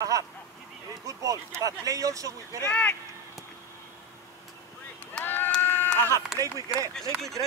Aha. Good ball. But play also with Greg. Aha, play with Greg. Play with Greg.